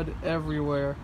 mud everywhere.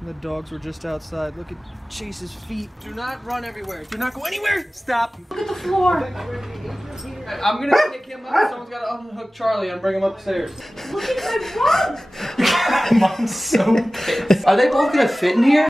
And the dogs were just outside. Look at Chase's feet. Do not run everywhere. Do not go anywhere. Stop. Look at the floor. I'm gonna pick him up. Someone's gotta unhook Charlie and bring him upstairs. Look at my rug. Mom's so pissed. Are they both gonna fit in here?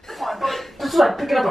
That's like picking up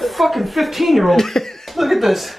a, a fucking 15 year old. Look at this.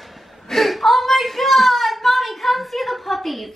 Oh my god, mommy, come see the puppies.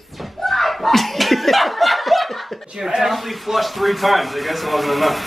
I actually flushed three times. I guess it wasn't enough.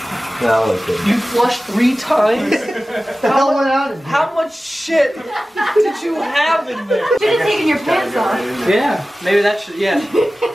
You flushed three times? hell went out of? How much shit did you have in there? Should have taken your pants off. Yeah, maybe that should, yeah.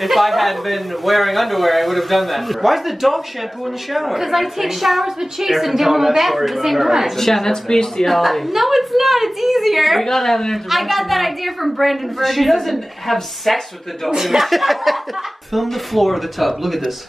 If I had been wearing underwear, I would have done that. Why is the dog shampoo in the shower? Because I take showers with Chase Here, and give tell him a bath at the same time. Shan, that's bestiality. No, it's not. It's easier. we gotta have an intervention. I got that idea from Brandon Ferguson. She doesn't have sex with the dog. in the shower. Film the floor of the tub. Look at this.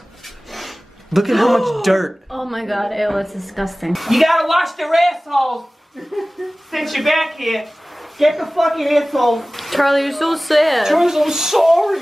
Look at how much dirt. Oh my god, ew, that's disgusting. You gotta wash their assholes since you're back here. Get the fucking assholes. Charlie, you're so sad. Charles, I'm sorry.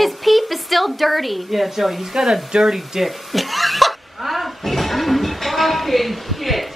His peep is still dirty. Yeah, Joey, he's got a dirty dick. ah, Fucking shit.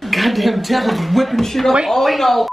Goddamn devil's whipping shit up. Wait, oh wait. no.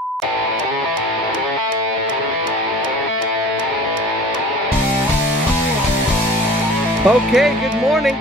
Okay, good morning.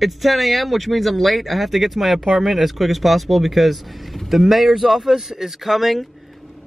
It's 10 a.m., which means I'm late. I have to get to my apartment as quick as possible because the mayor's office is coming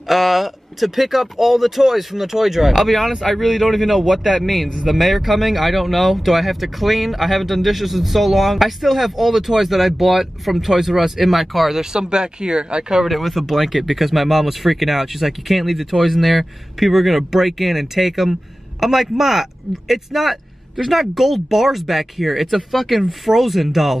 uh, to pick up all the toys from the toy drive. I'll be honest, I really don't even know what that means. Is the mayor coming? I don't know. Do I have to clean? I haven't done dishes in so long. I still have all the toys that I bought from Toys R Us in my car. There's some back here. I covered it with a blanket because my mom was freaking out. She's like, you can't leave the toys in there. People are gonna break in and take them. I'm like, Ma, it's not, there's not gold bars back here. It's a fucking Frozen doll.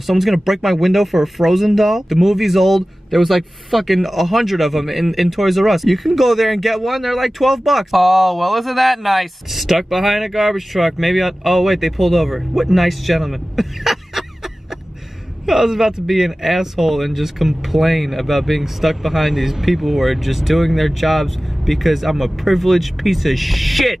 Someone's gonna break my window for a Frozen doll? The movie's old. There was like fucking a hundred of them in, in Toys R Us. You can go there and get one. They're like 12 bucks. Oh, well, isn't that nice? Stuck behind a garbage truck. Maybe I, oh wait, they pulled over. What nice gentleman. I was about to be an asshole and just complain about being stuck behind these people who are just doing their jobs because I'm a privileged piece of shit.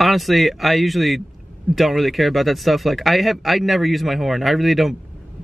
Honestly, I usually don't really care about that stuff. Like I have, I never use my horn. I really don't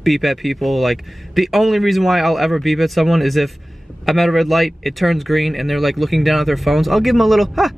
beep at people. Like the only reason why I'll ever beep at someone is if I'm at a red light, it turns green, and they're like looking down at their phones. I'll give them a little ha,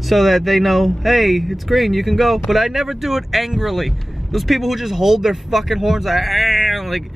so that they know, hey, it's green, you can go. But I never do it angrily. Those people who just hold their fucking horns like, "Ah," like,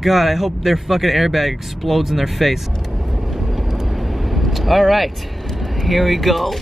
God, I hope their fucking airbag explodes in their face. All right, here we go.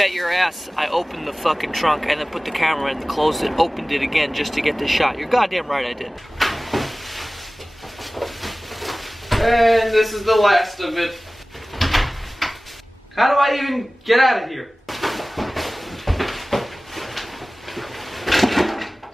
Bet your ass I opened the fucking trunk and then put the camera in, closed it, opened it again just to get this shot. You're goddamn right I did. And this is the last of it. How do I even get out of here?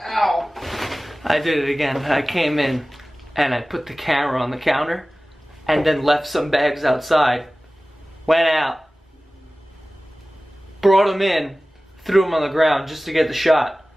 Ow. I did it again. I came in and I put the camera on the counter and then left some bags outside. Went out. Brought them in, threw them on the ground just to get the shot.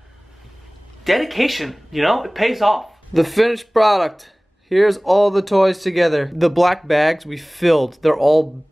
Dedication, you know, it pays off. The finished product. Here's all the toys together. The black bags we filled. They're all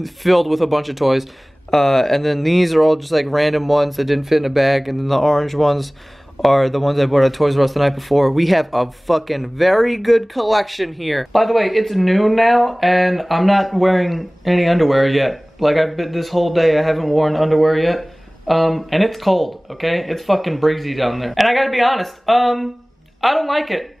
filled with a bunch of toys. Uh, and then these are all just like random ones that didn't fit in a bag. And then the orange ones are the ones I bought at Toys R Us the night before. We have a fucking very good collection here. By the way, it's noon now and I'm not wearing any underwear yet. Like I've been this whole day I haven't worn underwear yet. Um, and it's cold, okay? It's fucking breezy down there. And I gotta be honest, um, I don't like it.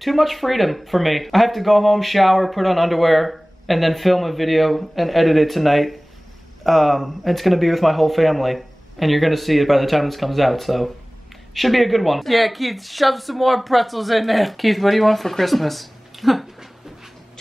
Too much freedom for me. I have to go home, shower, put on underwear, and then film a video and edit it tonight. Um, it's gonna be with my whole family. And you're gonna see it by the time this comes out, so. Should be a good one. Yeah, Keith, shove some more pretzels in there. Keith, what do you want for Christmas?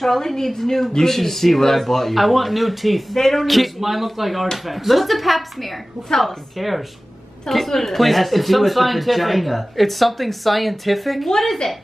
Charlie needs new You should goodies see what I bought you. I want new teeth. They don't Keith- need. Mine look like artifacts. What's a pap smear? Tell us. Who cares? Tell us what it is. Please. It has to It's do some with the scientific- vagina. It's something scientific? What is it?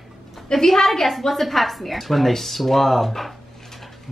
If you had to guess, what's a pap smear? It's when they swab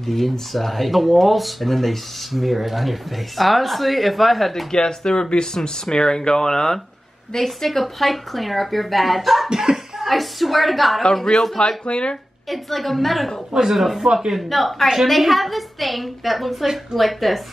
the inside The walls. and then they smear it on your face. Honestly, if I had to guess, there would be some smearing going on. They stick a pipe cleaner up your vag. I swear to God. A okay, this real is what pipe cleaner? It's like a medical pipe Was it a cleaner. fucking No, alright, chimney? they have this thing that looks like like this.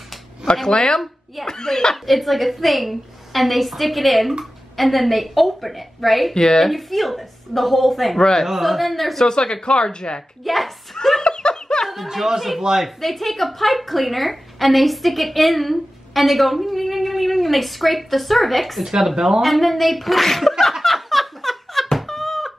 A And clam? Yeah, they, it's like a thing, and they stick it in, and then they open it, right? Yeah. And you feel this, the whole thing. Right. So then there's So it's like a car jack. yes. so The jaws take- of life. They take a pipe cleaner and they stick it in, and they go and they scrape the cervix, It's got a bell on. and then they put it,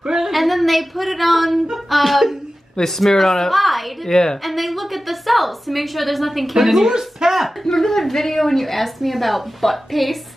Really? and then they put it on um, They smear it a on a. slide. Yeah. And they look at the cells to make sure there's nothing then you- cancerous. Who's Pep? Remember that video when you asked me about butt paste?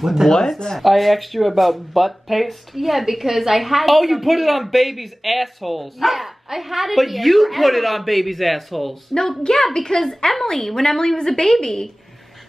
What the hell is that? I asked you about butt paste. Yeah, because I had. Oh, you some put it on babies' assholes. Yeah, I had it. But here you for put it on babies' assholes. No, yeah, because Emily, when Emily was a baby.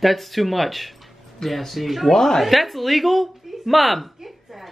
That's too much. Yeah, see. Why? That's legal? Mom,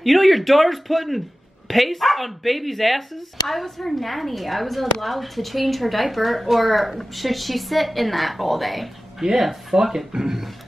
you know your daughter's putting paste on babies' asses? I was her nanny. I was allowed to change her diaper, or should she sit in that all day? Yeah, fuck it.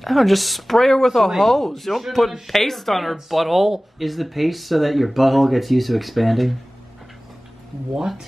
Oh, just spray her with a Wait, hose. You don't put paste her on her butthole. Is the paste so that your butthole gets used to expanding? What?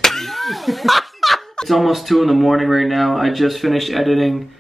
It's almost 2 in the morning right now. I just finished editing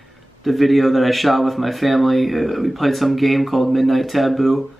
the video that I shot with my family. Uh, we played some game called Midnight Taboo.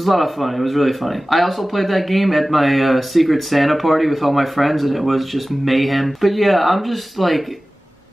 It was a lot of fun. It was really funny. I also played that game at my uh, Secret Santa party with all my friends, and it was just mayhem. But yeah, I'm just like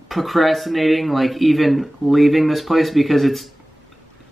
procrastinating, like even leaving this place because it's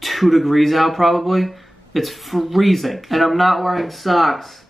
two degrees out probably. It's freezing, and I'm not wearing socks.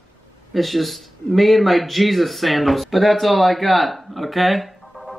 It's just me and my Jesus sandals. But that's all I got, okay?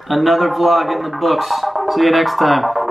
Another vlog in the books. See you next time.